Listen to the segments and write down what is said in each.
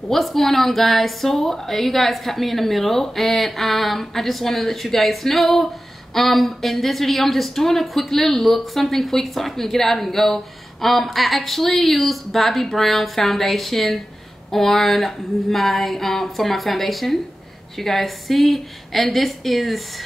what's going on guys? So uh, you guys caught me in the middle and um i just want to let you guys know um in this video i'm just doing a quick little look something quick so i can get out and go. Um i actually used bobbi brown foundation on my um for my foundation so you guys see and this is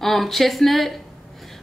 um chestnut.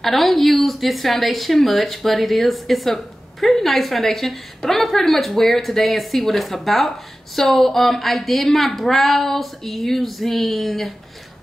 I don't use this foundation much but it is it's a pretty nice foundation but i'm gonna pretty much wear it today and see what it's about. So um i did my brows using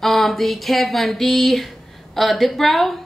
um the kat von d uh dip brow.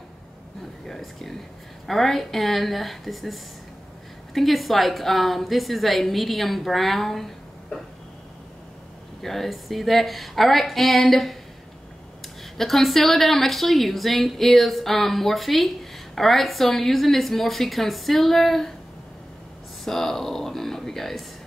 You guys can all right and uh, this is i think it's like um this is a medium brown. You guys see that? All right and the concealer that i'm actually using is um morphe all right so i'm using this morphe concealer. So i don't know if you guys.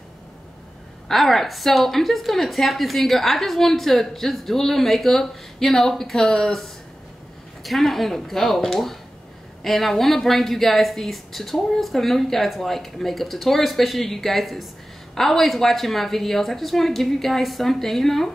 All right so i'm just gonna tap this in girl. I just wanted to just do a little makeup you know because kind of on the go. And i want to bring you guys these tutorials because i know you guys like makeup tutorials especially you guys is always watching my videos. I just want to give you guys something you know?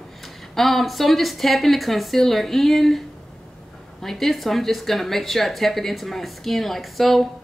Um so i'm just tapping the concealer in like this so i'm just gonna make sure i tap it into my skin like so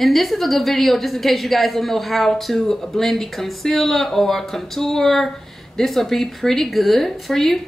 and this is a good video just in case you guys don't know how to blend the concealer or contour. This will be pretty good for you.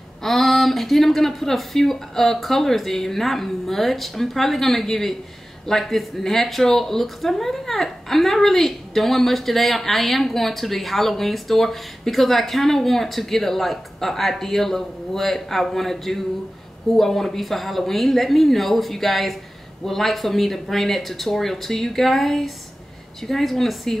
Um, and then I'm to put a few uh, colors in. Not much. I'm probably to give it like this natural look. Cause I'm really not, I'm not really doing much today. I am going to the Halloween store because I kind of want to get a like a ideal of what I want to do, who I want to be for Halloween. Let me know if you guys would like for me to bring that tutorial to you guys. If you guys want to see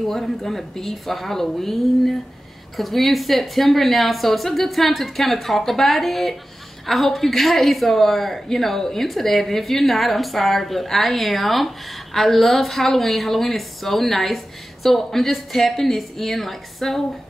what I'm to be for Halloween. Because we're in September now, so it's a good time to kind of talk about it. I hope you guys are, you know, into that. And if you're not, I'm sorry, but I am. I love Halloween. Halloween is so nice. So I'm just tapping this in like so.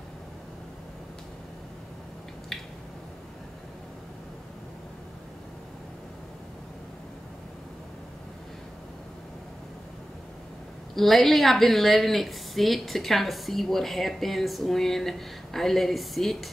lately I've been letting it sit to kind of see what happens when I let it sit.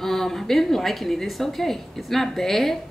Um, I've been liking it. It's okay. It's not bad.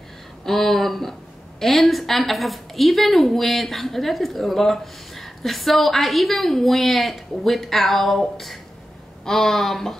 Um, and I've even went, that is, uh, so I even went without, um,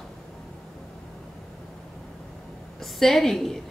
setting it.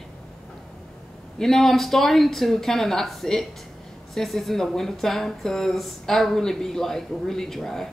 You know, I'm starting to kind of not sit since it's in the wintertime because I really be like really dry.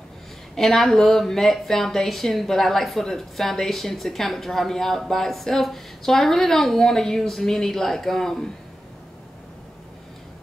And I love matte foundation, but I like for the foundation to kind of dry me out by itself. So I really don't want to use many like um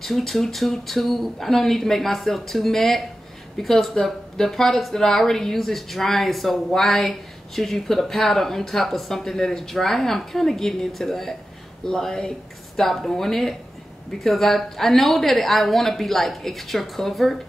too too too too. I don't need to make myself too matte because the the products that I already use is drying. So why should you put a powder on top of something that is dry? I'm kind of getting into that. Like stop doing it because I, I know that I want to be like extra covered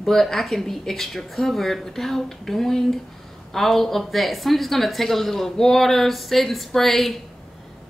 but I can be extra covered without doing all of that. So I'm just gonna take a little water setting spray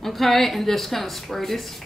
okay? And just kind of spray this.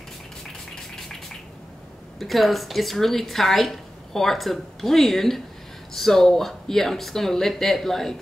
Because it's really tight hard to blend. So yeah I'm just gonna let that like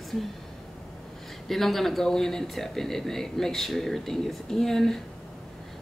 then I'm gonna go in and tap in it and make sure everything is in.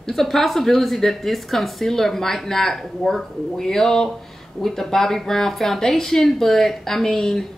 There's a possibility that this concealer might not work well with the Bobbi Brown foundation, but I mean,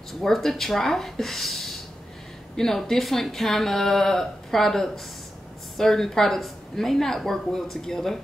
it's worth a try. you know, different kind of products, certain products may not work well together.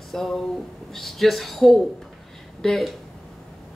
So just hope that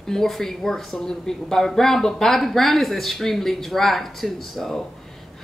Morphe works a little bit with Bobbi Brown, but Bobbi Brown is extremely dry too, so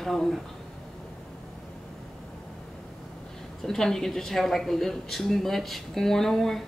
I don't know. Sometimes you can just have like a little too much going on.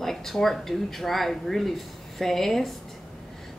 Like Tarte do dry really fast.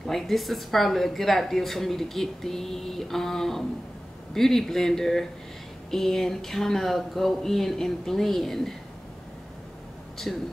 Like this is probably a good idea for me to get the um, Beauty Blender and kind of go in and blend too.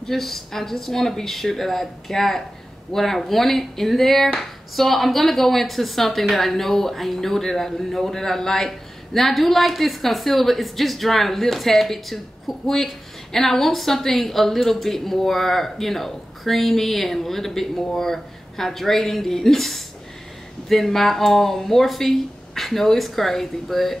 Just I just want to be sure that I got what I wanted in there. So I'm gonna go into something that I know I know that I know that I like. Now I do like this concealer, but it's just drying a little tad bit too quick. And I want something a little bit more, you know, creamy and a little bit more hydrating than, than my um, Morphe. I know it's crazy, but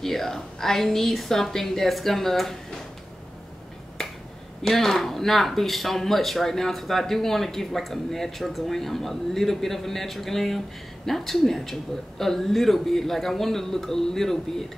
yeah, I need something that's gonna you know, not be so much right now because I do want to give like a natural glam, a little bit of a natural glam. Not too natural, but a little bit. Like I want to look a little bit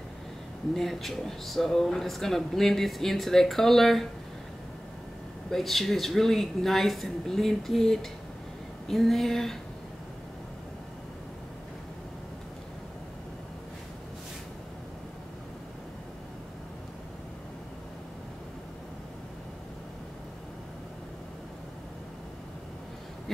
natural. So I'm just going to blend this into that color. Make sure it's really nice and blended in there.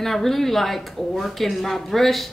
And I really like working my brush.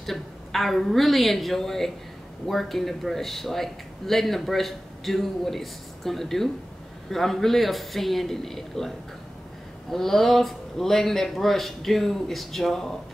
I really enjoy working the brush, like letting the brush do what it's gonna do. I'm really a fan in it. Like I love letting that brush do its job.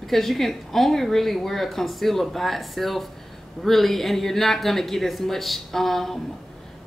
Because you can only really wear a concealer by itself, really, and you're not gonna get as much, um,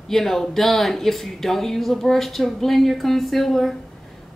you know, done if you don't use a brush to blend your concealer.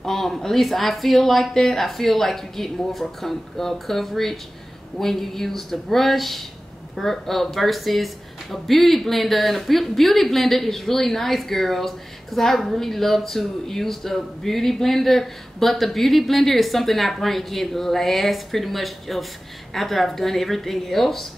Um, at least I feel like that. I feel like you get more of a uh, coverage when you use the brush uh, versus a beauty blender. And a beauty blender is really nice, girls, because I really love to use the beauty blender. But the beauty blender is something I bring in last pretty much of after I've done everything else.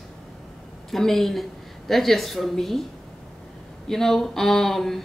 I mean, that's just for me. You know, um,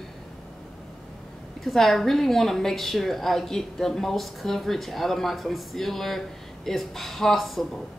because I really want to make sure I get the most coverage out of my concealer as possible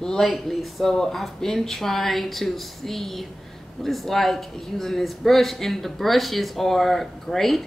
lately. So I've been trying to see what it's like using this brush and the brushes are great.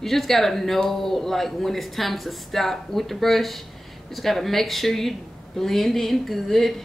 You just got to know like when it's time to stop with the brush. You just got to make sure you blend in good.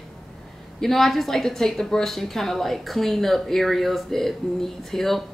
You know, I just like to take the brush and kind of like clean up areas that needs help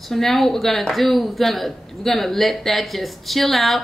so now what we're gonna do, we're gonna we're gonna let that just chill out.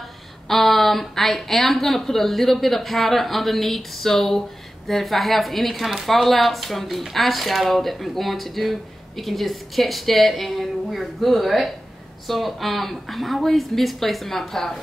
Um, I am gonna put a little bit of powder underneath so that if I have any kind of fallouts from the eyeshadow that I'm going to do, you can just catch that and we're good. So um, I'm always misplacing my powder.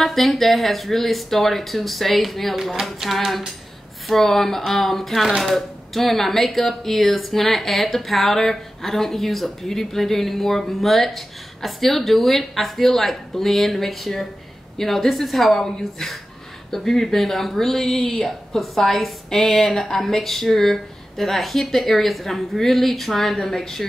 I think that has really started to save me a lot of time from um, kind of doing my makeup is when I add the powder, I don't use a beauty blender anymore much. I still do it. I still like blend to make sure, you know, this is how I would use the beauty blender. I'm really precise and I make sure that I hit the areas that I'm really trying to make sure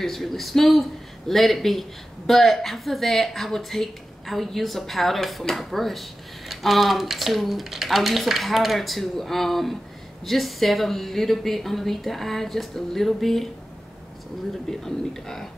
it's really smooth. Let it be. But after that, I would take, I would use a powder for my brush. Um, to, I would use a powder to, um, just set a little bit underneath the eye just a little bit. Just a little bit underneath the eye.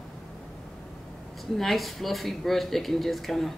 It's a nice fluffy brush that can just kind of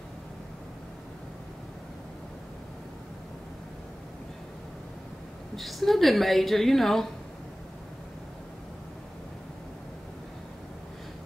just nothing major you know.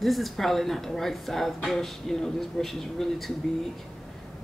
This is probably not the right size brush you know this brush is really too big.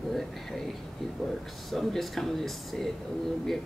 But hey it works. So I'm just kind of just set a little bit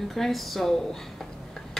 okay so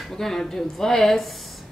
we're gonna do this.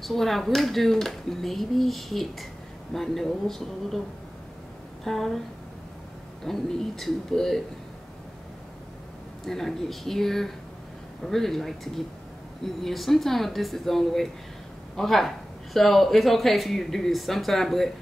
So what I will do maybe hit my nose with a little powder. Don't need to but then I get here. I really like to get in here. Sometimes this is the only way. Okay so it's okay for you to do this sometime but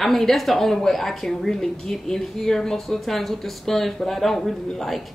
I mean that's the only way I can really get in here most of the times with the sponge but I don't really like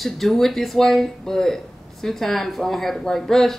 to do it this way, but sometimes if I don't have the right brush,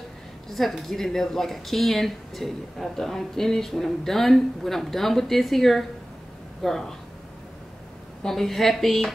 just have to get in there like I can. I tell you, after I'm finished, when I'm done, when I'm done with this here, girl, gonna be happy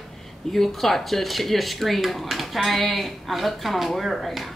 you caught your, your screen on, okay? I look kind of weird right now.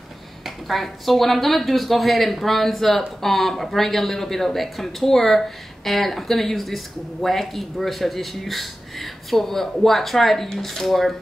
Okay, so what I'm gonna do is go ahead and bronze up, um, I bring in a little bit of that contour, and I'm gonna use this wacky brush I just used for what I tried to use for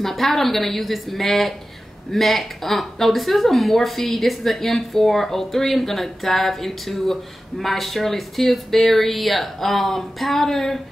my powder i'm going to use this matte MAC. Uh, oh, this is a Morphe. This is an M403. I'm to dive into my Charlotte's Tilbury uh, um, powder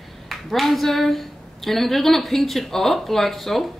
bronzer. And I'm just to pinch it up like so.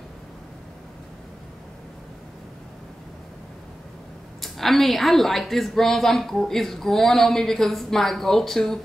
I mean, I like this bronze. I'm it's growing on me because it's my go-to.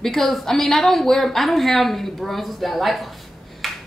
Because I mean, I don't wear, I don't have many bronzers that I like.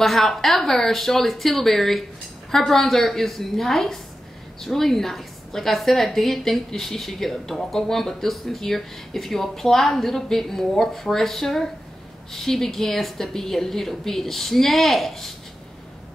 But however, Charlotte's Tilbury, her bronzer is nice. It's really nice. Like I said, I did think that she should get a darker one, but this one here, if you apply a little bit more pressure, she begins to be a little bit snatched.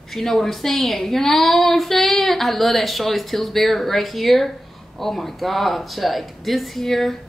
If you know what I'm saying. You know what I'm saying? I love that Charlotte's Tilbury right here oh my god like this here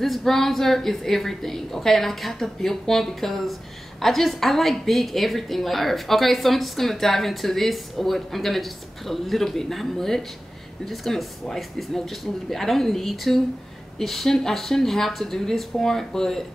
this bronzer is everything okay? And i got the big one because i just i like big everything like earth okay so i'm just gonna dive into this with i'm gonna just put a little bit not much. I'm just gonna slice this note just a little bit. I don't need to. It shouldn't i shouldn't have to do this part but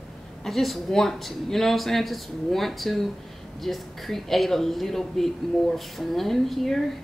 i just want to you know what i'm saying? I just want to just create a little bit more fun here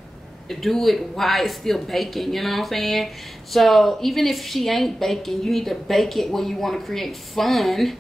do it while it's still baking, you know what I'm saying? So even if she ain't baking, you need to bake it when you want to create fun,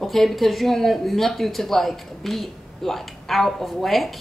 okay? Because you don't want nothing to like be like out of whack.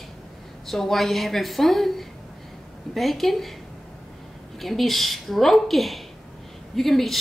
So while you're having fun, baking, you can be stroking. You can be,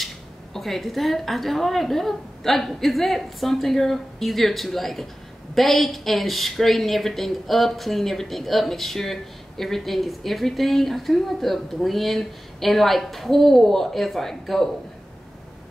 okay, did that, I right, like, is that something, girl? Easier to like bake and straighten everything up, clean everything up, make sure everything is everything. I kind of like to blend and like pour as I go.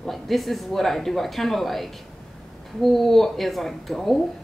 Like this is what I do. I kind of like pour as I go.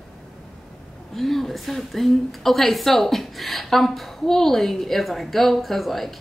I know, it's a thing. Okay, so I'm pulling as I go because like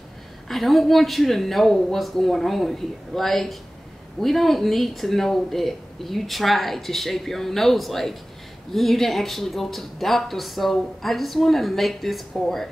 I don't want you to know what's going on here. Like we don't need to know that you tried to shape your own nose. Like you didn't actually go to the doctor. So I just want to make this part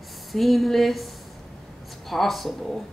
seamless as possible.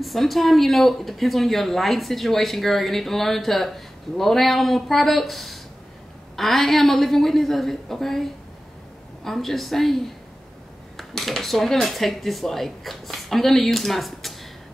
Sometimes, you know, it depends on your light situation, girl. You need to learn to slow down on products. I am a living witness of it, okay? I'm just saying. Okay, so I'm gonna take this like I'm gonna use my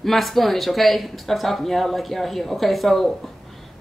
my sponge, okay? Stop talking y'all like y'all here. Okay, so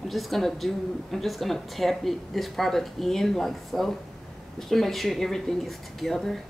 I'm just gonna do I'm just gonna tap it this product in like so. Just to make sure everything is together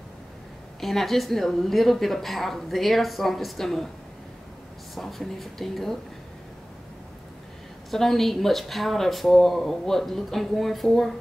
and I just need a little bit of powder there so I'm just gonna soften everything up so I don't need much powder for what look I'm going for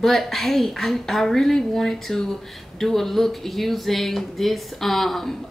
but hey I, I really wanted to do a look using this um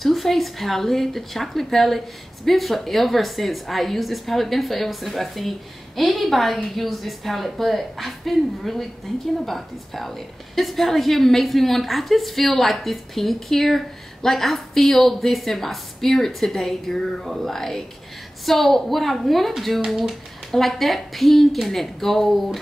Too Faced palette the chocolate palette it's been forever since I used this palette been forever since I've seen anybody use this palette but I've been really thinking about this palette. This palette here makes me want I just feel like this pink here like I feel this in my spirit today girl like. So what I want to do like that pink and that gold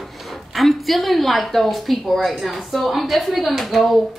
I'm feeling like those people right now. So I'm definitely gonna go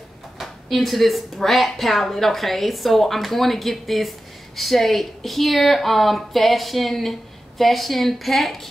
into this brat palette okay? So I'm going to get this shade here um fashion fashion pack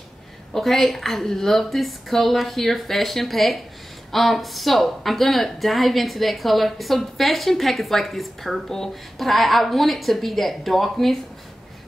okay? I love this color here fashion pack. Um so i'm gonna dive into that color. So fashion pack is like this purple but i i want it to be that darkness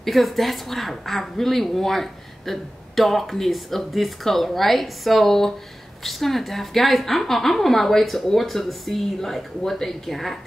because that's what i i really want the darkness of this color right? So just gonna dive guys i'm i'm on my way to Ulta to see like what they got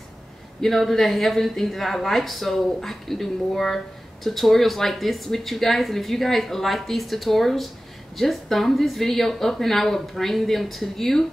you know do they have anything that i like so i can do more tutorials like this with you guys and if you guys like these tutorials just thumb this video up and I will bring them to you.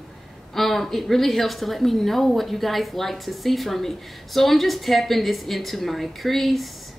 Um, it really helps to let me know what you guys like to see from me. So I'm just tapping this into my crease.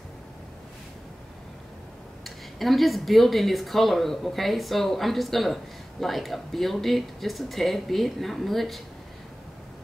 And I'm just building this color up, okay? So I'm just to like a build it just a tad bit, not much.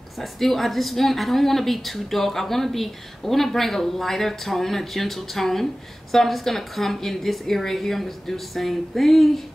Cause I still, I just want, I don't want to be too dark. I want to be, I want to bring a lighter tone, a gentle tone. So I'm just going to come in this area here. I'm going to do the same thing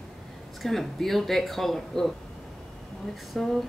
Just kind of build that color up like so.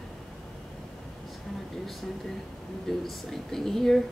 Just of do something. Do the same thing here.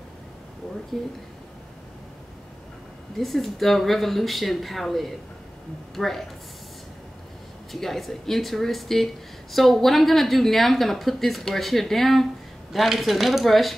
Work it. This is the Revolution palette Bratz. You guys are interested. So what I'm going to do now, I'm going to put this brush here down, dive into another brush.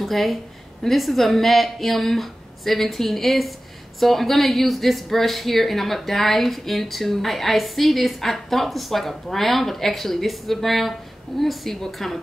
Okay. And this is a matte M17S. So I'm going to use this brush here and I'm going to dive into, I, I see this, I thought this was like a brown, but actually this is a brown. I want to see what kind of,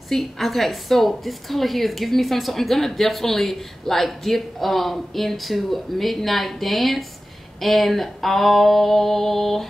see, okay, so this color here is giving me some, so I'm to definitely like dip um, into Midnight Dance and all,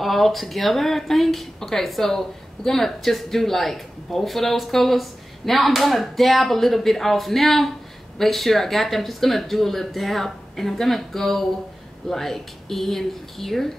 all together, I think. Okay, so we're to just do like both of those colors. Now I'm to dab a little bit off now. Make sure I got them. just to do a little dab and I'm gonna go like in here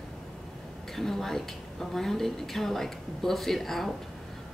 kind of like around it and kind of like buff it out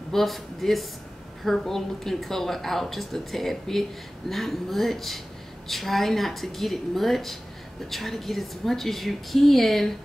buff this purple looking color out just a tad bit not much try not to get it much but try to get as much as you can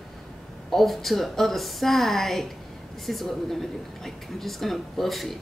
over to the other side this is what we're gonna do like I'm just gonna buff it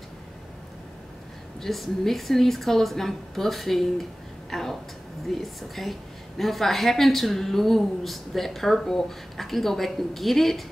I'm just mixing these colors and I'm buffing out this okay now if I happen to lose that purple, I can go back and get it.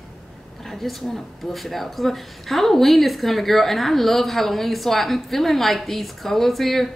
But I just want to buff it out. Because uh, Halloween is coming, girl. And I love Halloween. So I'm feeling like these colors here.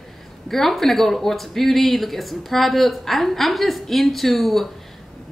Girl, I'm to go to Ulta Beauty, look at some products. I'm, I'm just into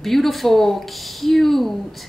beautiful, cute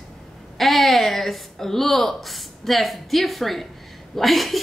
ass looks that's different. Like,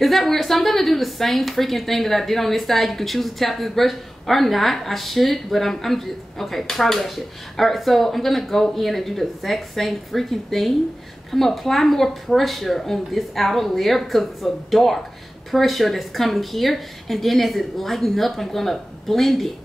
is that weird? So I'm going to do the same freaking thing that I did on this side. You can choose to tap this brush or not. I should, but I'm, I'm just, okay, probably I should. All right, so I'm going to go in and do the exact same freaking thing. I'm going to apply more pressure on this outer layer because it's a dark pressure that's coming here. And then as it lighten up, I'm going to blend it.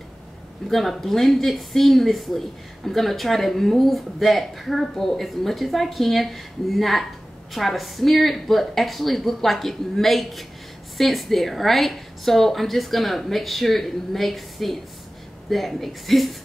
I'm going to blend it seamlessly. I'm going to try to move that purple as much as I can, not try to smear it, but actually look like it make sense there, right? So I'm just gonna make sure it makes sense. That makes sense.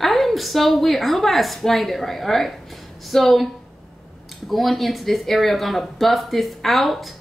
I am so weird. I hope I explained it right, all right? So going into this area, I'm gonna buff this out,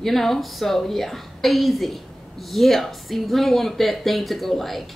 you know? So yeah, crazy. Yeah, see, we're gonna want that thing to go like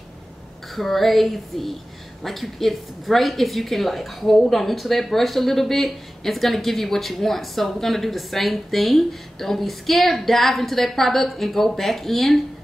crazy. Like you it's great if you can like hold on to that brush a little bit. It's to give you what you want. So we're to do the same thing. Don't be scared. Dive into that product and go back in.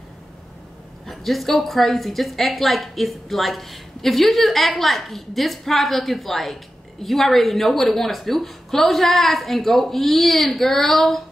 Just go crazy. Just act like it's like if you just act like this product is like you already know what it wants to do close your eyes and go in girl.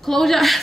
Close your eyes.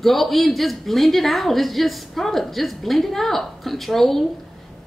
Go in. Just blend it out. It's just product. Just blend it out. Control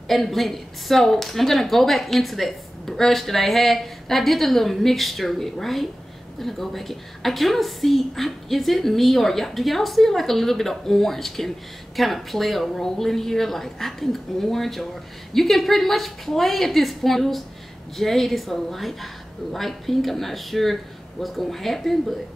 and blend it. So I'm gonna go back into that brush that I had that I did the little mixture with, right? I'm gonna go back in. I kind of see, I, is it me or y'all? Do y'all see like a little bit of orange can kind of play a role in here? Like I think orange or you can pretty much play at this point. Jade is a light, light pink. I'm not sure what's gonna happen, but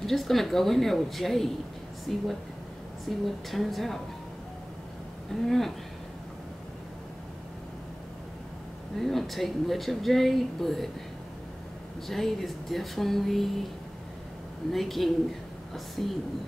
I'm just gonna go in there with Jade. See what, see what turns out. I don't know. They don't take much of Jade, but Jade is definitely making a scene.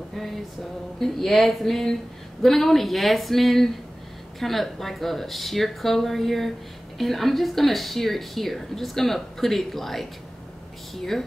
Okay, so Yasmin. I'm gonna go into Yasmin, kind of like a sheer color here. And I'm just gonna sheer it here. I'm just gonna put it like here.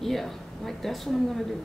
Yeah, like that's what I'm gonna do.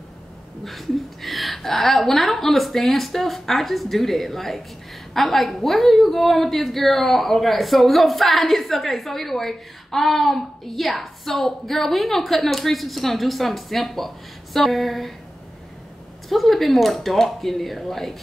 I, when I don't understand stuff, I just do that. Like, I'm like, where are you going with this girl? Okay, so we're gonna find this. Okay, so either way, um, yeah. So, girl, we ain't gonna cut no trees. We're just gonna do something simple. So, let's put a little bit more dark in there. Like,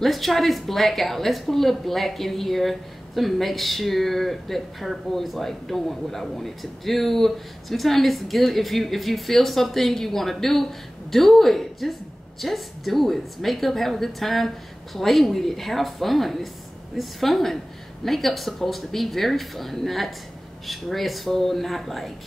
let's try this black out. Let's put a little black in here to make sure that purple is like doing what I want it to do. Sometimes it's good if you if you feel something you want to do, do it. Just just do it. It's makeup, have a good time, play with it, have fun. It's it's fun. Makeup's supposed to be very fun, not stressful, not like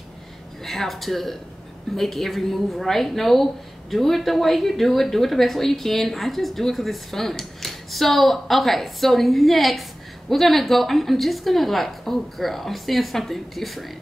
you have to make every move right. No, do it the way you do it. Do it the best way you can. I just do it because it's fun. So, okay. So next, we're gonna go I'm, I'm, just gonna like oh girl i'm seeing something different.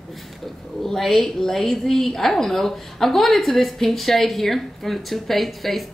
Late lazy i don't know. I'm going into this pink shade here from the Too Faced face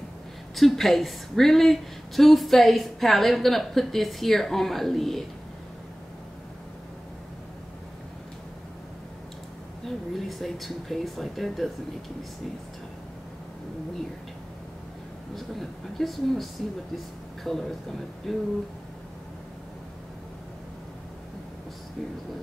Too Faced really? Too Faced palette. I'm gonna put this here on my lid. Did I really say Too Faced like that doesn't make any sense weird. I'm just gonna, I just want to see what this color is gonna do.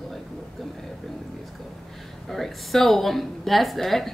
Like with this color. All right, so um, that's that.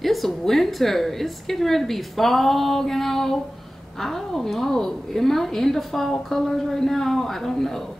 It's winter. It's getting ready to be fall, you know. I don't know. Am I in the fall colors right now? I don't know.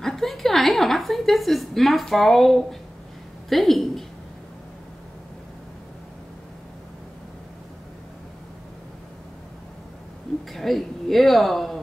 I think I am. I think this is my fall thing. Okay, yeah.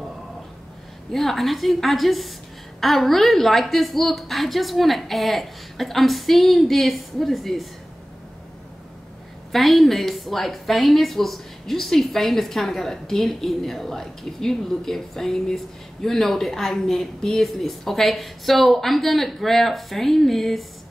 Yeah, and I think I just, I really like this look. I just want to add, like I'm seeing this, what is this? Famous, like Famous was, you see Famous kind of got a dent in there. Like if you look at Famous, you know that I meant business, okay? So I'm to grab Famous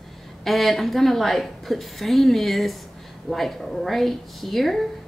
and I'm to like put Famous like right here.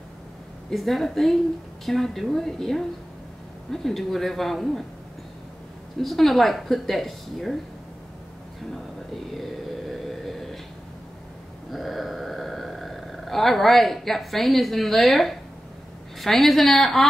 Is that a thing? Can I do it? Yeah. I can do whatever I want. I'm just gonna like put that here. Kind of yeah. Uh, all right, got famous in there. Famous in there.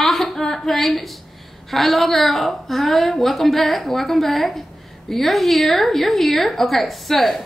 Uh, famous. Hello, girl. Hi, welcome back. Welcome back. You're here. You're here. Okay, so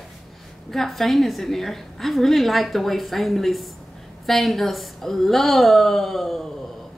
got famous in there. I really like the way famous, famous love.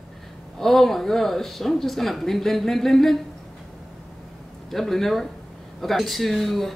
Oh my gosh. I'm just gonna blend, blend, blend, blend, blend. Did I right? Okay. To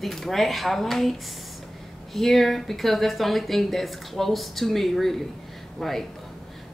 the bright highlights here because that's the only thing that's close to me really. Like,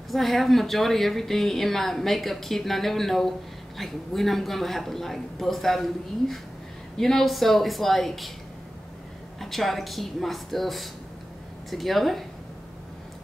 because I have majority everything in my makeup kit and I never know like when I'm gonna have to like bust out and leave. You know, so it's like I try to keep my stuff together.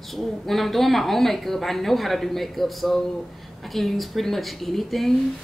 So when I'm doing my own makeup, I know how to do makeup, so I can use pretty much anything.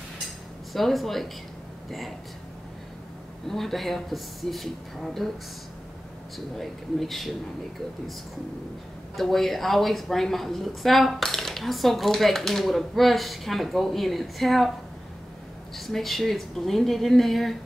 So it's like that. I don't have to have specific products to like make sure my makeup is cool. The way I always bring my looks out, I also go back in with a brush, kind of go in and tap. Just make sure it's blended in there.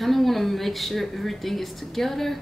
kind of want to make sure everything is together.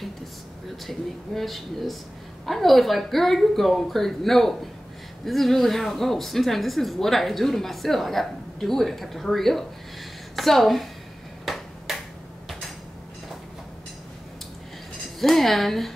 Take this real technique brush she just, I know it's like, girl, you going crazy. No, this is really how it goes. Sometimes this is what I do to myself. I got to do it. I got to hurry up. So, then,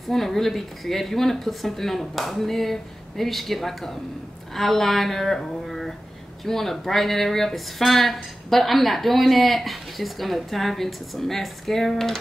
if you want to really be creative, you want to put something on the bottom there. Maybe you should get like a um, eyeliner or if you want to brighten that area up, it's fine. But I'm not doing that. I'm just going to dive into some mascara.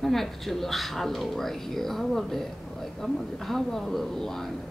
I might put you a little hollow right here. How about that? Like, I'm gonna, how about a little liner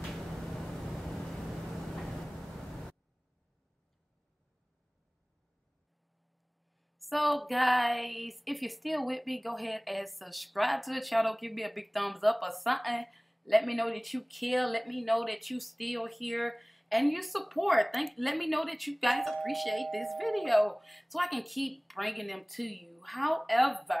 Guys, if you're still with me, go ahead and subscribe to the channel. Give me a big thumbs up or something. Let me know that you care. Let me know that you still here and you support. Thank. Let me know that you guys appreciate this video so I can keep bringing them to you. However,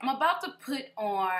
I'm about to put on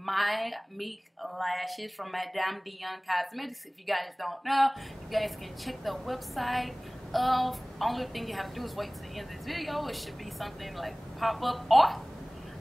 my Meek lashes from Madame Dion Cosmetics. If you guys don't know, you guys can check the website of only thing you have to do is wait to the end of this video it should be something like pop up or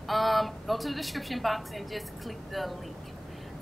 um, go to the description box and just click the link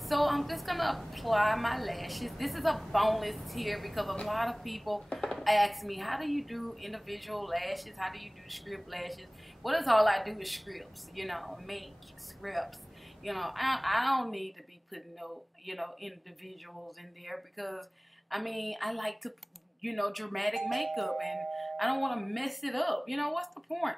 so I'm just gonna apply my lashes this is a boneless here because a lot of people ask me how do you do individual lashes how do you do strip lashes what is all I do is strips you know make strips you know I, I don't need to be putting no you know individuals in there because I mean I like to you know, dramatic makeup and I don't want to mess it up. You know, what's the point?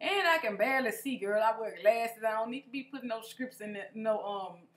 And I can barely see, girl. I wear glasses. I don't need to be putting no strips in there, no um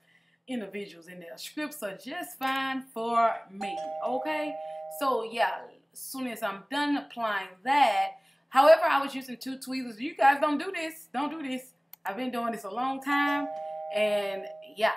individuals in there. Strips are just fine for me, okay? So, yeah, as soon as I'm done applying that, however, I was using two tweezers. You guys don't do this. Don't do this. I've been doing this a long time. And, yeah,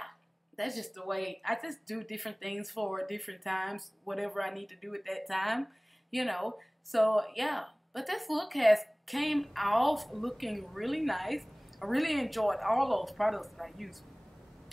that's just the way I just do different things for different times, whatever I need to do at that time, you know. So yeah, but this look has came off looking really nice. I really enjoyed all those products that I used.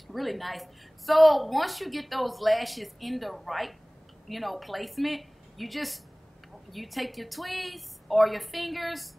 Really nice. So once you get those lashes in the right, you know, placement, you just you take your tweeze or your fingers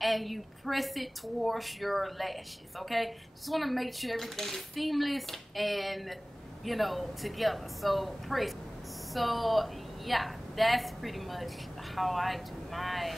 and you press it towards your lashes okay? Just want to make sure everything is seamless and you know together. So press. So yeah that's pretty much how I do my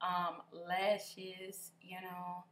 um, lashes you know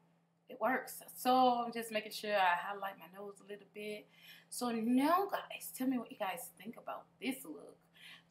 it works so I'm just making sure I highlight my nose a little bit so now guys tell me what you guys think about this look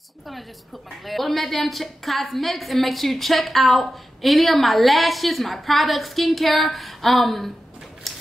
so I'm gonna just put my glass. Go to Madame Ch Cosmetics and make sure you check out any of my lashes, my products, skincare, um,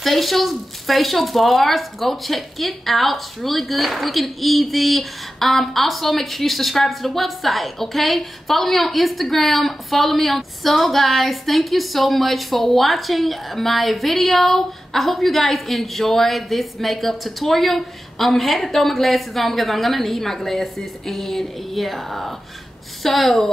facials, facial bars. Go check it out. It's really good, quick and easy. Um, also, make sure you subscribe to the website, okay? Follow me on Instagram. Follow me on... So, guys, thank you so much for watching my video. I hope you guys enjoy this makeup tutorial. Um, had to throw my glasses on because I'm gonna need my glasses and yeah so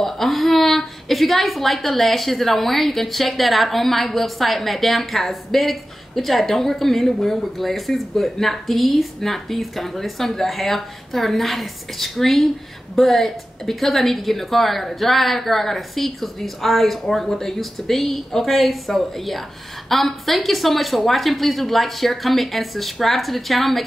uh-huh. If you guys like the lashes that i'm wearing you can check that out on my website madame cosmetics which i don't recommend wearing with glasses but not these not these kinds but some that i have that are not as extreme but because i need to get in the car i gotta drive girl i gotta see because these eyes aren't what they used to be okay? So yeah um thank you so much for watching. Please do like share comment and subscribe to the channel. Make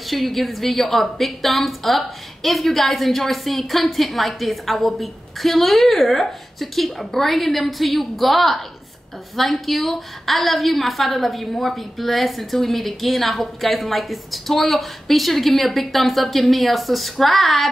sure you give this video a big thumbs up. If you guys enjoy seeing content like this i will be clear to keep bringing them to you guys. Thank you. I love you. My father love you more. Be blessed until we meet again. I hope you guys like this tutorial. Be sure to give me a big thumbs up. Give me a subscribe